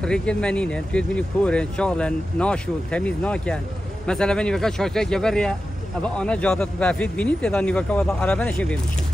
Rêkên menîne, tu bînî korin, çalin, naşûn, temiz nakin. Mesela ben niveka çarşıya geberiye, ama ana cadet befrit bini de da niveka vada araba neşin vermişim.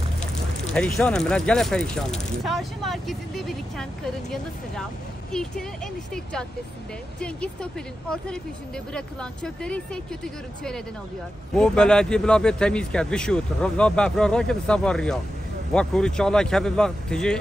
Perişanım, millet gele perişanım. Çarşı merkezinde biriken karın yanı sıra ilçenin en işlek caddesinde Cengiz Topel'in orta refüjünde bırakılan çöpleri ise kötü görüntüye neden oluyor. Bu belediye bila bir temiz ked, bir şut, rıza befra ra ked sabar ya. Va kuru çala ked bila tici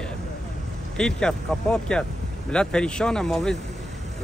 qeyb ked, kapat ked. ملت پریشانه ما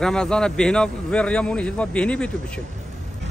رمضان بهنا وریمونی و بهنی بیتو بیشتر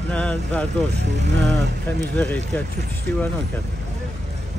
نه برداشت شد نه تمیز غیر کرد چو چشتی و نکرد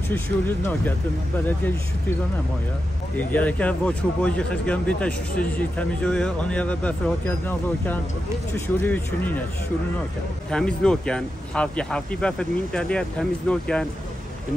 چو شولی نکرد بلدیه شدی را نماید دیگر که با چوبایی خشگم بیت شوشتجی تمیز و آنیا و بفرات کردن آقا کن چو شولی و چونینه چو شولی نکرد تمیز نکن حالتی حالتی بفت مین تلیه تمیز نکن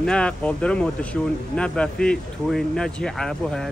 نه قدرم هدشون نه بفی توین نه جه عبو ها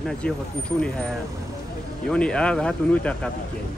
چونی ها یونی آب هاتو نوتا قبل کن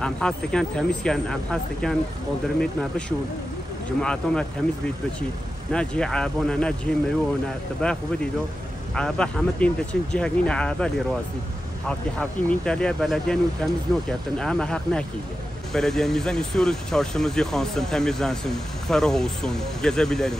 ام حاست کن تمیز کن ام حاست کن قلدرمیت ما بشون جماعتهم تمیز بید بچید نه جی عابونا نه جی مرونا تباخو بدیدو عابا حمتین دچن جهه نین عابا لی روازی حالتی حالتی مین تلیه بلدین و تمیز نوکردن اما حق نکیده Belediyemizden istiyoruz ki çarşımız yıkansın, temizlensin, ferah olsun, gezebilelim.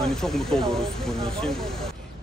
Yani çok mutlu oluruz bunun için.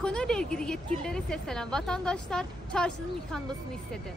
Konuyla ilgili yetkililere seslenen vatandaşlar çarşının yıkanmasını istedi.